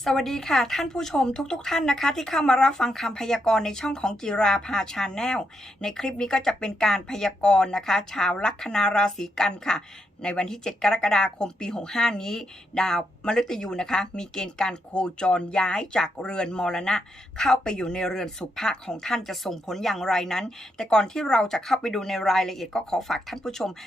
สวัสดีค่ะท่านผู้ชมทุกๆทท่านนะคะ ที่เข้ามารับฟังคำพยากรณ์ในช่องของจิราภาชาแนลในคลิปนี้ก็จะเป็นการพยากรณ์นะคะ ชาวลัคนาราศีกันค่ะ ในวันที่ 7 กรกฎาคมปี 65 นี้ ดาวมฤตยูนะคะ มีเกณฑ์การโคจรย้ายจากเรือนมรณะ เข้าไปอยู่ในเรือนสุภะของท่านจะส่งผลอย่างไรนั้น แต่ก่อนที่เราจะเข้าไปดูในรายละเอียดก็ขอฝากท่านผู้ชม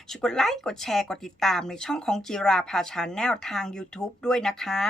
ช่วยกดไลค์กดแชร์กดติดตามในช่องของจิราภาชาแนลทาง YouTube ด้วยนะคะ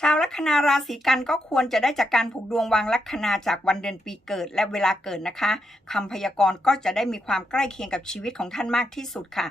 ชาวลัคนาราศีกันก็ควรจะได้จากการผูกดวงวางลัคนาจากวันเดือนปีเกิดและเวลาเกิดนะคะคำพยากรณ์ก็จะได้มีความใกล้เคียงกับชีวิตของท่านมากที่สุดค่ะ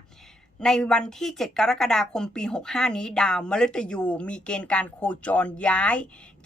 ในวันที่ 7 กรกฎาคมปี 65 นี้ดาวมฤตยูมีเกณฑ์การโคจรย้าย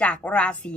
จากราศี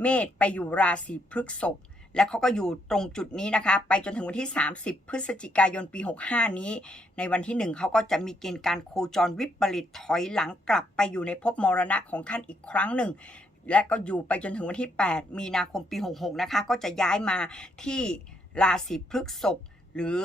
เมษไปอยู่ราศีพฤษภ และเขาก็อยู่ตรงจุดนี้นะคะ ไปจนถึงวันที่ 30 พฤศจิกายนปี 65 นี้ ในวันที่ 1 เขาก็จะมีเกณฑ์การโคจรวิปริตถอยหลังกลับไปอยู่ในภพมรณะของท่านอีกครั้งหนึ่ง และก็อยู่ไปจนถึงวันที่ 8 มีนาคมปี 66 นะคะ ก็จะย้ายมาที่ราศีพฤษภหรือ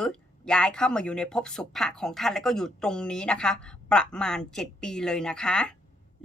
ย้ายเข้ามาอยู่ในภพสุภะของท่าน แล้วก็อยู่ตรงนี้นะคะ ประมาณ 7 ปีเลยนะคะ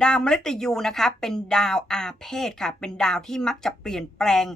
ดาวมฤตยูนะคะ เป็นดาวอาเพศค่ะ เป็นดาวที่มักจะเปลี่ยนแปลง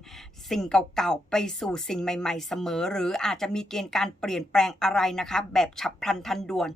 สิ่งเก่าๆ ไปสู่สิ่งใหม่ ๆ เสมอ หรืออาจจะมีเกณฑ์การเปลี่ยนแปลงอะไรนะคะ แบบฉับพลันทันด่วน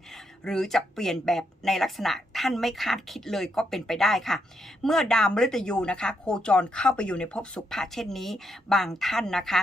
หรือจะเปลี่ยนแบบในลักษณะท่านไม่คาดคิดเลยก็เป็นไปได้ค่ะ เมื่อดาวมฤตยูนะคะ โคจรเข้าไปอยู่ในภพสุภะเช่นนี้ บางท่านนะคะ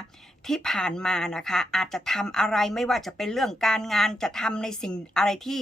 ที่ผ่านมานะคะ อาจจะทำอะไรไม่ว่าจะเป็นเรื่องการงานจะทำในสิ่งอะไรที่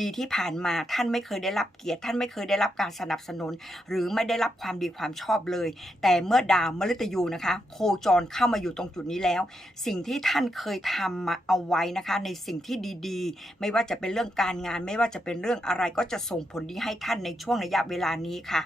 ดี ๆ ที่ผ่านมา ท่านไม่เคยได้รับเกียรติ ท่านไม่เคยได้รับการสนับสนุน หรือไม่ได้รับความดีความชอบเลย แต่เมื่อดาวมฤตยูนะคะ โคจรเข้ามาอยู่ตรงจุดนี้แล้ว สิ่งที่ท่านเคยทำมาเอาไว้นะคะ ในสิ่งที่ดีๆ ไม่ว่าจะเป็นเรื่องการงาน ไม่ว่าจะเป็นเรื่องอะไรก็จะส่งผลดีให้ท่านในช่วงระยะเวลานี้ค่ะ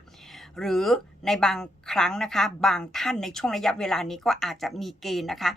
หรือในบางครั้งนะคะ บางท่านในช่วงระยะเวลานี้ก็อาจจะมีเกณฑ์นะคะ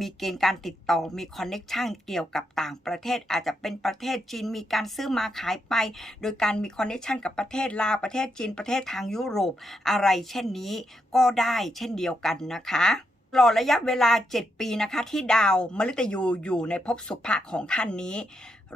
มีเกณฑ์การติดต่อ มีคอนเน็ชันเกี่ยวกับต่างประเทศ อาจจะเป็นประเทศจีน มีการซื้อมาขายไป โดยการมีคอนเน็ชันกับประเทศลาว ประเทศจีน ประเทศทางยุโรป อะไรเช่นนี้ก็ได้เช่นเดียวกันนะคะตลอดระยะเวลา 7 ปีนะคะที่ดาวมฤตยูอยู่ในภพสุภะของท่านนี้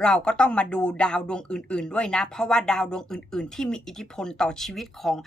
เราก็ต้องมาดูดาวดวงอื่น ๆ ด้วยนะ เพราะว่าดาวดวงอื่น ๆ ที่มีอิทธิพลต่อชีวิตของ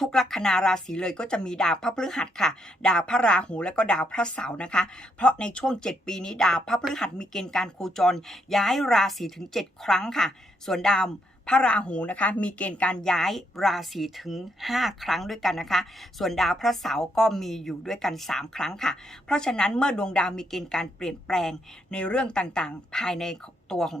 ทุกๆลัคนาราศีเลยก็จะมีดาวพระพฤหัสค่ะ ดาวพระราหูและก็ดาวพระเสาร์นะคะ เพราะในช่วง 7 ปีนี้ดาวพระพฤหัสมีเกณฑ์การโคจรย้ายราศีถึง 7 ครั้งค่ะ ส่วนดาว พระราหูนะคะ มีเกณฑ์การย้ายราศีถึง 5 ครั้งด้วยกันนะคะ ส่วนดาวพระเสาร์ก็มีอยู่ด้วยกัน 3 ครั้งค่ะ เพราะฉะนั้นเมื่อดวงดาวมีเกณฑ์การเปลี่ยนแปลงในเรื่องต่างๆ ภายในตัวของ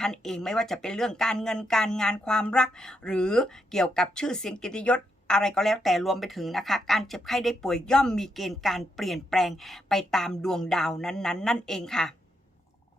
ท่านเอง ไม่ว่าจะเป็นเรื่องการเงินการงานความรัก หรือเกี่ยวกับชื่อเสียงกิติยศอะไรก็แล้วแต่รวมไปถึงนะคะ การเจ็บไข้ได้ป่วยย่อมมีเกณฑ์การเปลี่ยนแปลงไปตามดวงดาวนั้นๆ นั่นเองค่ะ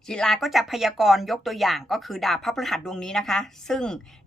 จิลาก็จะพยากรณ์ยกตัวอย่างก็คือดาวพระพฤหัสดวงนี้นะคะ ซึ่ง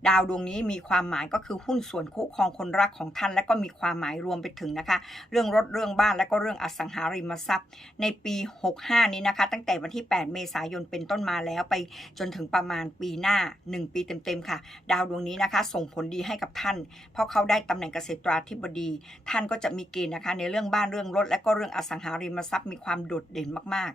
ดาวดวงนี้มีความหมายก็คือหุ้นส่วนคู่ครองคนรักของท่าน และก็มีความหมายรวมไปถึงนะคะ เรื่องรถเรื่องบ้านและก็เรื่องอสังหาริมทรัพย์ ในปี 65 นี้นะคะ ตั้งแต่วันที่ 8 เมษายนเป็นต้นมาแล้วไปจนถึงประมาณปีหน้า 1 ปีเต็มๆค่ะ ดาวดวงนี้นะคะ ส่งผลดีให้กับท่าน เพราะเขาได้ตำแหน่งเกษตราธิบดี ท่านก็จะมีเกณฑ์นะคะ ในเรื่องบ้านเรื่องรถ และก็เรื่องอสังหาริมทรัพย์มีความโดดเด่นมาก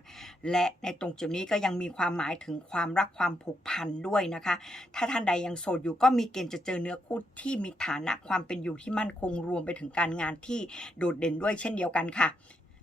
ๆ และในตรงจุดนี้ก็ยังมีความหมายถึงความรักความผูกพันด้วยนะคะ ถ้าท่านใดยังโสดอยู่ก็มีเกณฑ์จะเจอเนื้อคู่ที่มีฐานะความเป็นอยู่ที่มั่นคงรวมไปถึงการงานที่โดดเด่นด้วยเช่นเดียวกันค่ะ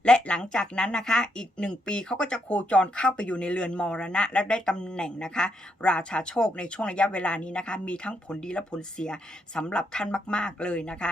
และหลังจากนั้นนะคะ อีกหนึ่งปีเขาก็จะโคจรเข้าไปอยู่ในเรือนมรณะ และได้ตำแหน่งนะคะ ราชาโชคในช่วงระยะเวลานี้นะคะ มีทั้งผลดีและผลเสียสำหรับท่านมาก ๆ เลยนะคะ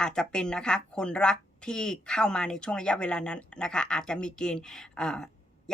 อาจจะเป็นนะคะคนรักที่เข้ามาในช่วงระยะเวลานั้นนะคะ อาจจะมีเกณฑ์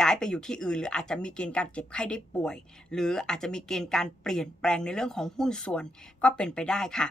ย้ายไปอยู่ที่อื่น หรืออาจจะมีเกณฑ์การเจ็บไข้ได้ป่วย หรืออาจจะมีเกณฑ์การเปลี่ยนแปลงในเรื่องของหุ้นส่วนก็เป็นไปได้ค่ะ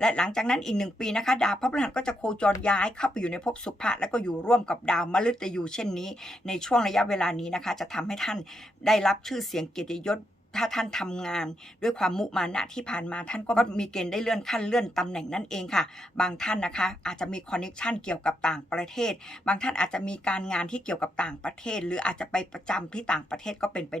และหลังจากนั้นอีกหนึ่งปีนะคะ ดาวพระพฤหัสก็จะโคจรย้ายเข้าไปอยู่ในภพสุภะแล้วก็อยู่ร่วมกับดาวมฤตยูเช่นนี้ ในช่วงระยะเวลานี้นะคะ จะทำให้ท่านได้รับชื่อเสียงเกียรติยศ ถ้าท่านทำงานด้วยความมุมานะที่ผ่านมาท่านก็มีเกณฑ์ได้เลื่อนขั้นเลื่อนตำแหน่งนั่นเองค่ะ บางท่านนะคะ อาจจะมีคอนเน็ชันเกี่ยวกับต่างประเทศ บางท่านอาจจะมีการงานที่เกี่ยวกับต่างประเทศ หรืออาจจะไปประจำที่ต่างประเทศก็เป็นไป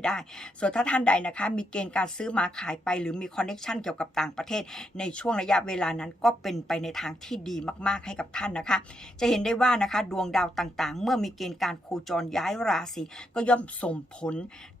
ได้ ส่วนถ้าท่านใดนะคะ มีเกณฑ์การซื้อมาขายไป หรือมีคอนเน็ชันเกี่ยวกับต่างประเทศ ในช่วงระยะเวลานั้นก็เป็นไปในทางที่ดีมากๆให้กับท่านนะคะ จะเห็นได้ว่านะคะดวงดาวต่างๆ เมื่อมีเกณฑ์การโคจรย้ายราศีก็ย่อมส่งผล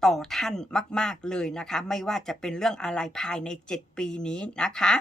ต่อท่านมาก ๆเลยนะคะไม่ว่าจะเป็นเรื่องอะไรภายใน 7 ปีนี้นะคะ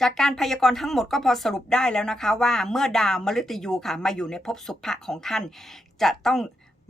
จากการพยากรณ์ทั้งหมดก็พอสรุปได้แล้วนะคะว่าเมื่อดาวมฤตยูค่ะ มาอยู่ในภพสุภะของท่าน จะต้อง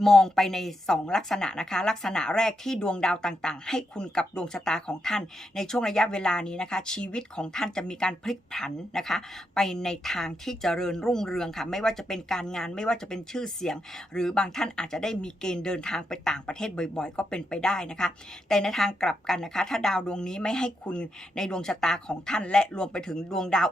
มองไปใน 2 ลักษณะนะคะ ลักษณะแรกที่ดวงดาวต่างๆ ให้คุณกับดวงชะตาของท่าน ในช่วงระยะเวลานี้นะคะ ชีวิตของท่านจะมีการพลิกผันนะคะ ไปในทางที่เจริญรุ่งเรืองค่ะ ไม่ว่าจะเป็นการงานไม่ว่าจะเป็นชื่อเสียง หรือบางท่านอาจจะได้มีเกณฑ์เดินทางไปต่างประเทศบ่อย ๆ ก็เป็นไปได้นะคะ แต่ในทางกลับกันนะคะ ถ้าดาวดวงนี้ไม่ให้คุณในดวงชะตาของท่าน และรวมไปถึงดวงดาว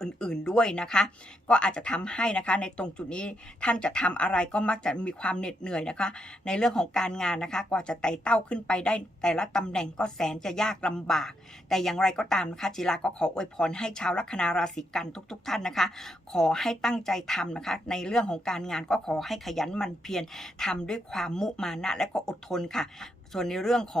อื่น ๆด้วยนะคะ ก็อาจจะทำให้นะคะในตรงจุดนี้ท่านจะทำอะไรก็มักจะมีความเหน็ดเหนื่อยนะคะในเรื่องของการงานนะคะ กว่าจะไต่เต้าขึ้นไปได้แต่ละตำแหน่งก็แสนจะยากลำบาก แต่อย่างไรก็ตามนะคะจิราก็ขออวยพรให้ชาวลัคนาราศีกันทุก ๆท่านนะคะ ขอให้ตั้งใจทำนะคะ ในเรื่องของการงานก็ขอให้ขยันมันเพียรทำด้วยความมุมานะและก็อดทนค่ะ ส่วนในเรื่องขอ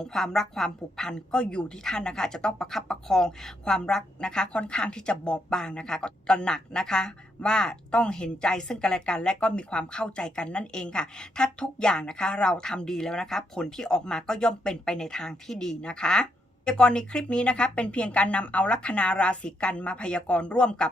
งความรักความผูกพันก็อยู่ที่ท่านนะคะ จะต้องประคับประคองความรักนะคะ ค่อนข้างที่จะบอบบางนะคะ ก็ตระหนักนะคะว่าต้องเห็นใจซึ่งกันและกัน และก็มีความเข้าใจกันนั่นเองค่ะ ถ้าทุกอย่างนะคะเราทำดีแล้วนะคะ ผลที่ออกมาก็ย่อมเป็นไปในทางที่ดีนะคะพยากรณ์ในคลิปนี้นะคะเป็นเพียงการนำเอาลัคนาราศีกันมาพยากรณ์ร่วมกับ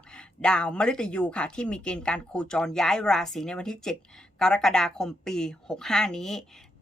ดาวมฤตยูค่ะ ที่มีเกณฑ์การโคจรย้ายราศีในวันที่ 7 กรกฎาคมปี 65 นี้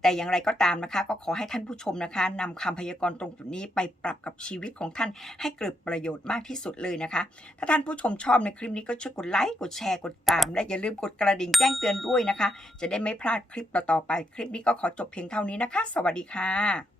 แต่อย่างไรก็ตามนะคะ ก็ขอให้ท่านผู้ชมนะคะนำคำพยากรณ์ตรงจุดนี้ไปปรับกับชีวิตของท่านให้เกิดประโยชน์มากที่สุดเลยนะคะ ถ้าท่านผู้ชมชอบในคลิปนี้ก็ช่วยกดไลค์กดแชร์กดตาม และอย่าลืมกดกระดิ่งแจ้งเตือนด้วยนะคะ จะได้ไม่พลาดคลิปต่อๆไป คลิปนี้ก็ขอจบเพียงเท่านี้นะคะ สวัสดีค่ะ